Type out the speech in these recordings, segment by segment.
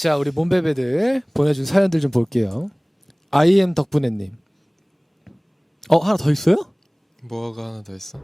자, 우리 몸베베들 보내준 사연들 좀 볼게요. IM 덕분에님. 어 하나 더 있어요? 뭐가 하나 더 있어?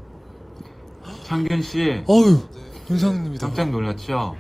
창균 씨 어유 윤상님이다. 깜짝 놀랐죠?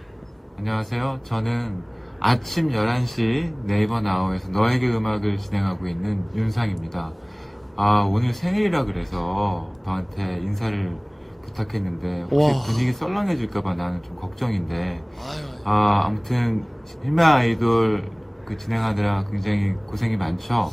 안녕하세요. 저는 아침 11시 네이버 나우에서 너에게 음악을 진행하고 있는 윤상입니다. 아, 오늘 생일이라 그래서 너한테 인사를 부탁했는데 혹시 와. 분위기 썰렁해질까봐 나는 좀 걱정인데 아유, 아, 아무튼 힐메 아이돌 그 진행하느라 굉장히 고생이 많죠.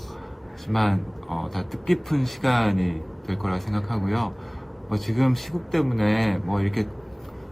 하지만 어, 다 뜻깊은 시간이 될 거라 생각하고요. 뭐 지금 시국 때문에 뭐 이렇게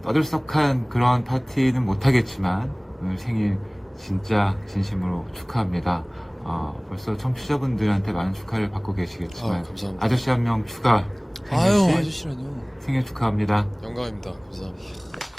떠들썩한 그런 파티는 못 하겠지만 오늘 생일 진짜 진심으로 축하합니다. 어, 벌써 청취자분들한테 많은 축하를 받고 계시겠지만 아, 감사합니다. 아저씨 한 명 추가 아유 아저씨라뇨. 생일 축하합니다. 영광입니다. 감사합니다.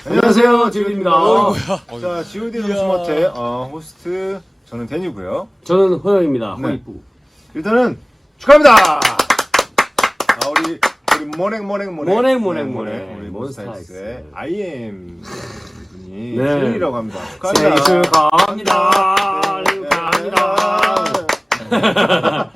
안녕하세요, 지훈입니다. 자, G.O.D. 노스마트의 어, 호스트 저는 데니고요. 저는 호영입니다. 네. 호이프. 일단은 축하합니다. 아, 우리 우리 모넥 모넥 모넥 모넥, 모넥, 모넥. 우리 몬스타엑스. 몬스타엑스의 IM 분이 네. 생일이라고 합니다. 생일 축하합니다. 축하합니다. 네, 축하합니다.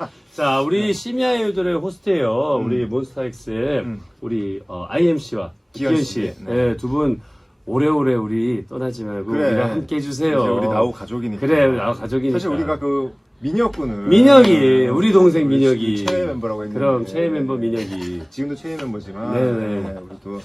네. 자, 우리 심야이들의 호스트예요. 음. 우리 몬스타엑스의 음. 우리 어, IMC와 기현 기현 씨. 씨, 네. 네, 두 분 오래오래 우리 떠나지 말고 그래. 우리랑 함께 해 주세요. 이제 우리 나우 가족이니까. 그래, 나우 가족이니까. 사실 우리가 그 민혁군은 민혁이, 우리 동생 우리 민혁이. 최애 멤버라고 했는데 그럼 최애 멤버 민혁이. 지금도 최애 멤버지만 네네. 네, 우리 또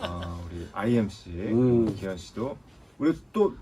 어, 우리 IM 씨, 음. 기현 씨도 우리 또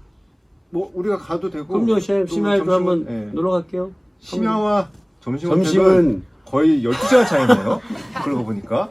뭐 우리가 가도 되고 그럼요, 심- 또 심야이도 점심은- 한번 예. 놀러 갈게요. 심야와 점심 점심은 거의 12시간 차이네요. 그러고 보니까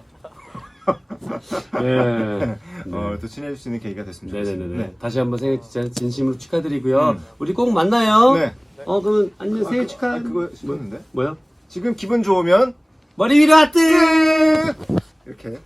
예. 어, 또 친해질 수 있는 계기가 됐으면 좋겠습니다. 네네 네. 다시 한번 생일 진짜 진심으로 축하드리고요. 음. 우리 꼭 만나요. 네. 어 그러면 안녕 생일 축하. 아, 그거 씹었는데? 뭐요? 지금 기분 좋으면 머리 위로 하트. 이렇게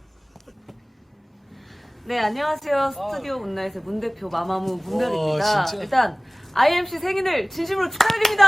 네, 안녕하세요. 스튜디오 문나잇의 문 대표 마마무 문별입니다. 일단 IMC 생일을 진심으로 축하드립니다.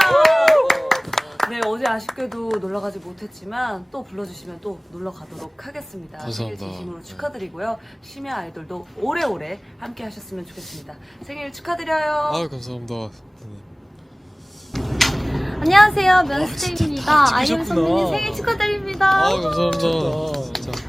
네, 어제 아쉽게도 놀러 가지 못했지만 또 불러주시면 또 놀러 가도록 하겠습니다. 생일 감사합니다. 진심으로 네. 축하드리고요. 심야 아이돌도 오래오래 함께 하셨으면 좋겠습니다. 생일 축하드려요. 아, 감사합니다. 안녕하세요 면스테이입니다 다 아이엠 찍으셨구나. 선배님 생일 축하드립니다 아, 감사합니다.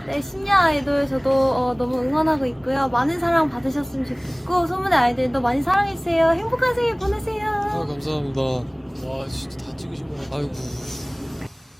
네 심야 아이돌 저도 어, 너무 응원하고 있고요 많은 사랑 받으셨으면 좋겠고 소문의 아이들도 많이 사랑해주세요 행복한 생일 아, 보내세요 감사합니다. 와 진짜 다 찍으신 거네. 아이고.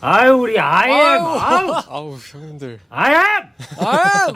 아유 우리 아이엠. 아유 아우, 형님들. 아이엠.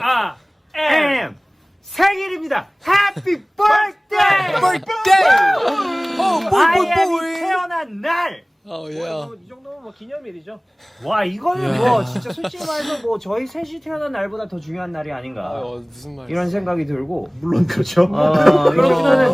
아 아엠 생일입니다. 해피 birthday. birthday. 어 아이엠이 태어난 날. 아우, 예. 뭐, 이 정도면 뭐 기념일이죠. 와 이거는 야. 뭐 진짜 솔직히 말해서 뭐 저희 셋이 태어난 날보다 더 중요한 날이 아닌가 아, 어, 무슨 말. 이런 생각이 들고 물론 그렇죠. 어, 이제부터는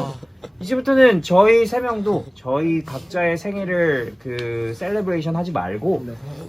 이제부터는 저희 세 명도 저희 각자의 생일을 그 셀레브레이션 하지 말고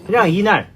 그냥 이날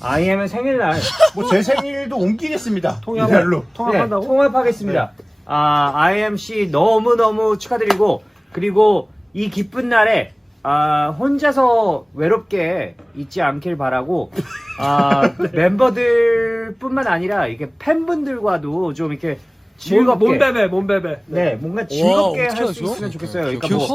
아이엠의 생일날 뭐 제 생일도 옮기겠습니다. 통합 이날로. 통합한다고? 네, 통합하겠습니다. 아 IMC 너무 너무 축하드리고 그리고 이 기쁜 날에 아 혼자서 외롭게 있지 않길 바라고 아 멤버들뿐만 아니라 이게 팬분들과도 좀 이렇게 즐겁게 몸베베 몸베베 네 뭔가 즐겁게 어떻게 할수 하죠? 있으면 좋겠어요. 그러니까 기억하고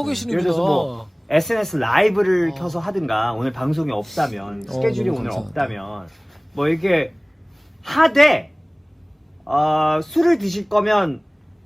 뭐 계시는구나. 예를 들어서 뭐 SNS 라이브를 켜서 하든가 오늘 방송이 없다면 어, 스케줄이 너무 오늘 감사하다. 없다면 뭐 이렇게 하되 어, 술을 드실 거면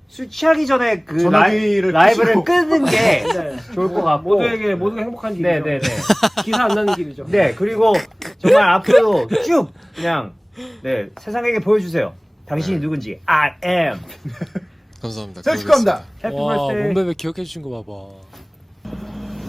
술 취하기 전에 그 전화기를 라이, 라이브를 끄시고. 끄는 게 네. 좋을 것 같고 모두에게 모두가 행복한 길이죠. 네네네 기사 안 나는 길이죠. 네 그리고 정말 앞으로도 쭉 그냥 네 세상에게 보여주세요 당신이 누군지 I am 감사합니다. 생일 축하합니다. 해피 와 몸베베 기억해 주신 거 봐봐.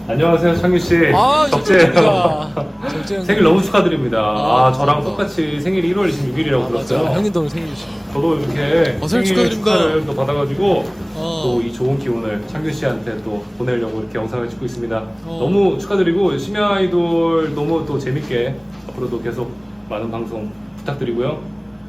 안녕하세요, 창규 씨. 아 적재예 요. 적재 생일 너무 축하드립니다. 아, 아, 저랑 감사합니다. 똑같이 생일 1월 26일이라고 맞아. 들었어요. 형님도 오늘 생일이시. 저도 이렇게 어, 생일 축하드립니다. 축하를 또 받아가지고 어. 또 이 좋은 기운을 창규 씨한테 또 보내려고 이렇게 영상을 찍고 있습니다. 어. 너무 축하드리고 심야 아이돌 너무 또 재밌게 앞으로도 계속 많은 방송 부탁드리고요.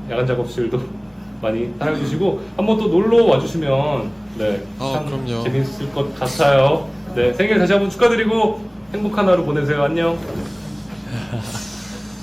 야간 작업실도 많이 따라주시고 한번 또 놀러 와주시면 네, 아, 참 그럼요. 재밌을 것 같아요. 네, 생일 다시 한번 축하드리고 행복한 하루 보내세요. 안녕.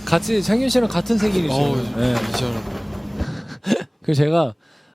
같이 창균 씨랑 같은 생일이죠. 어우, 네. 그 제가